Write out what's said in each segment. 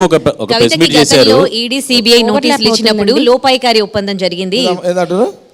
ఒక ఒక ప్రెస్ కవితకి మీట్ చేశారు. ఈడీ సిబిఐ నోటీసులు ఇచ్చినప్పుడు. లోపాయికారి ఒప్పందం జరిగింది.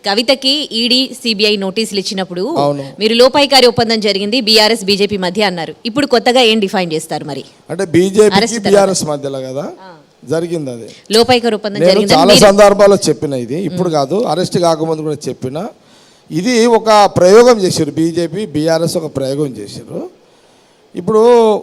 కవితకి ఈడీ సిబిఐ నోటీసులు ఇచ్చినప్పుడు. మీరు లోపాయికారి ఒప్పందం జరిగింది బీఆర్ఎస్ బీజేపీ మధ్య అన్నారు. ఇప్పుడు కొత్తగా ఏం డిఫైన్ చేస్తారు మరి? అంటే తర్వాత. బీఆర్ఎస్ మధ్యలో కదా? జరిగింది అది. లోపాయికారి ఒప్పందం నేను జరిగింది చాలా సందర్భాల్లో చెప్పిన ఇది ఇప్పుడు కాదు అరెస్ట్ కాకముందు కూడా చెప్పిన. ఇది ఒక ప్రయోగం చేశారు బీజేపీ బీఆర్ఎస్ ఒక ప్రయోగం చేశారు. ఇప్పుడు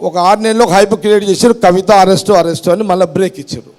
ఒక ఆరు నెలలు ఒక హైప్ క్రియేట్ చేశారు కవిత అరెస్ట్ అరెస్ట్ అని మళ్ళీ బ్రేక్ ఇచ్చారు.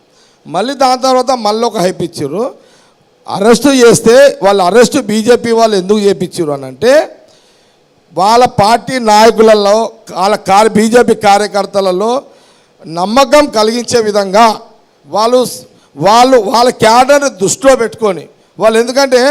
మళ్ళీ దాని తర్వాత మళ్ళీ ఒక హైప్ ఇచ్చారు. అరెస్ట్ చేస్తే వాళ్ళు అరెస్ట్ బీజేపీ వాళ్ళు ఎందుకు చేపించారు అని అంటే వాళ్ళ పార్టీ నాయకులలో వాళ్ళ కార్ బీజేపీ కార్యకర్తలలో నమ్మకం కలిగించే విధంగా వాళ్ళు వాళ్ళు వాళ్ళ క్యాడర్ దృష్టిలో పెట్టుకొని వాళ్ళు ఎందుకంటే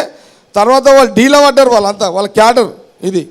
తర్వాత వాళ్ళు డీల్ అవ్వడ్డారు వాళ్ళంతా వాళ్ళ క్యాడర్ ఇది.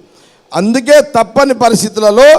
అందుకే తప్పని పరిస్థితులలో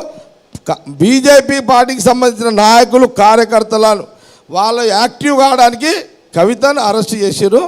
బీజేపీ పార్టీకి సంబంధించిన నాయకులు కార్యకర్తలను వాళ్ళు యాక్టివ్ కావడానికి కవితను అరెస్ట్ చేశారు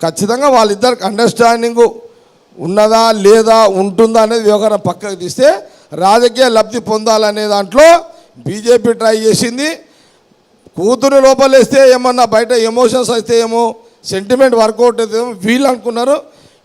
ఖచ్చితంగా వాళ్ళిద్దరికి అండర్స్టాండింగ్ ఉన్నదా లేదా ఉంటుందా అనేది వ్యవహారం పక్కకు తీస్తే రాజకీయ లబ్ధి పొందాలనే దాంట్లో బీజేపీ ట్రై చేసింది. కూతురు లోపలేస్తే ఏమన్నా బయట ఎమోషన్స్ అయితే ఏమో సెంటిమెంట్ వర్కౌట్ అయితే ఏమో వీళ్ళు అనుకున్నారు.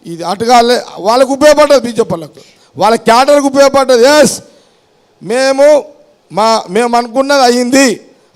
ఇది అటుగా వాళ్ళకు ఉపయోగపడ్డది బీజేపీలకు వాళ్ళ క్యాడర్కి ఉపయోగపడ్డది. ఎస్ మేము మా మేము అనుకున్నది అయ్యింది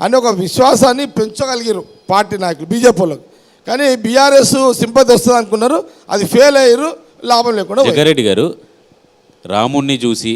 అని ఒక విశ్వాసాన్ని పెంచగలిగారు పార్టీ నాయకులు బీజేపీ వాళ్ళకు. కానీ బీఆర్ఎస్ సింపతి వస్తుంది అనుకున్నారు అది ఫెయిల్ అయ్యారు లాభం లేకుండా. జగ్గారెడ్డి గారు రాముణ్ణి చూసి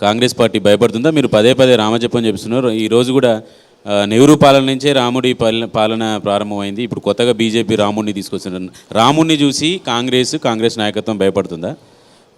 కాంగ్రెస్ పార్టీ భయపడుతుందా? మీరు పదే పదే రామజపం చెప్తున్నారు. ఈ రోజు కూడా నెహ్రూ పాలన నుంచే రాముడి పాలన పాలన ప్రారంభమైంది. ఇప్పుడు కొత్తగా బీజేపీ రాముణ్ణి తీసుకొస్తున్నారు. రాముణ్ణి చూసి కాంగ్రెస్ కాంగ్రెస్ నాయకత్వం భయపడుతుందా?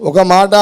ఒక మాట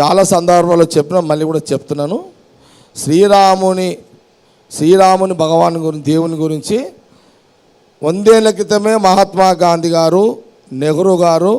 చాలా సందర్భాల్లో చెప్పిన మళ్ళీ కూడా చెప్తున్నాను. శ్రీరాముని శ్రీరాముని భగవాన్ గురించి దేవుని గురించి వందేళ్ళ క్రితమే మహాత్మా గాంధీ గారు నెహ్రూ గారు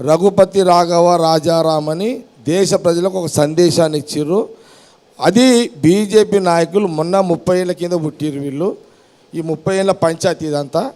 రఘుపతి రాఘవ రాజారామని దేశ ప్రజలకు ఒక సందేశాన్ని ఇచ్చిర్రు. అది బీజేపీ నాయకులు మొన్న ముప్పై ఏళ్ళ కింద పుట్టిరు వీళ్ళు. ఈ ముప్పై ఏళ్ళ పంచాయతీ ఇదంతా.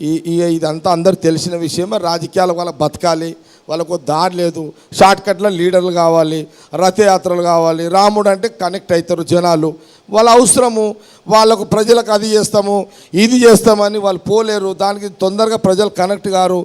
ఈ ఇదంతా అందరు తెలిసిన విషయమే. రాజకీయాల వల్ల బతకాలి వాళ్ళకు దారి లేదు. షార్ట్కట్లో లీడర్లు కావాలి రథయాత్రలు కావాలి. రాముడు అంటే కనెక్ట్ అవుతారు జనాలు. వాళ్ళ అవసరము వాళ్ళకు ప్రజలకు అది చేస్తాము ఇది చేస్తామని వాళ్ళు పోలేరు. దానికి తొందరగా ప్రజలు కనెక్ట్ కారు.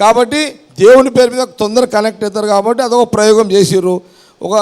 కాబట్టి దేవుని పేరు మీద తొందరగా కనెక్ట్ అవుతారు కాబట్టి అదొక ప్రయోగం చేసిర్రు. ఒక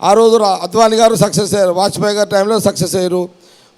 ఆ రోజు అద్వాని అద్వానీ గారు సక్సెస్ అయ్యారు. వాజ్పేయి గారి టైంలో సక్సెస్ అయ్యారు.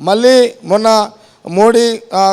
మళ్ళీ మొన్న మోడీ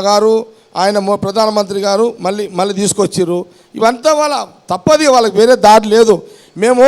గారు ఆయన ప్రధానమంత్రి గారు మళ్ళీ మళ్ళీ తీసుకొచ్చారు ఇవంతా వాళ్ళ తప్పది వాళ్ళకి వేరే దారి లేదు. మేము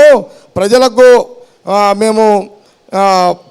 ప్రజలకు మేము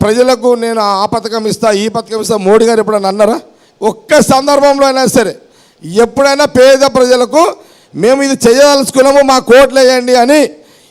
ప్రజలకు నేను ఆ పథకం ఇస్తా ఈ పథకం ఇస్తా మోడీ గారు ఎప్పుడైనా అన్నారా? ఒక్క సందర్భంలో అయినా సరే ఎప్పుడైనా పేద ప్రజలకు మేము ఇది చేయదలుచుకున్నాము మా కోట్లు వేయండి అని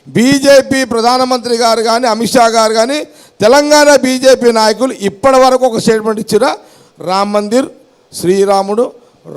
బీజేపీ ప్రధానమంత్రి గారు కానీ అమిత్ షా గారు కానీ తెలంగాణ బీజేపీ నాయకులు ఇప్పటి వరకు ఒక స్టేట్మెంట్ ఇచ్చిరా? రామ్ మందిర్ శ్రీరాముడు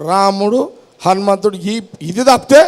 రాముడు హనుమంతుడు ఈ ఇది తప్పితే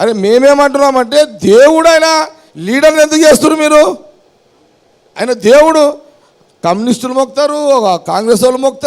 అరే మేమేమంటున్నామంటే దేవుడు ఆయన లీడర్ని ఎందుకు చేస్తున్నారు మీరు? ఆయన దేవుడు. కమ్యూనిస్టులు మొక్తారు ఒక కాంగ్రెస్ వాళ్ళు మొక్తారు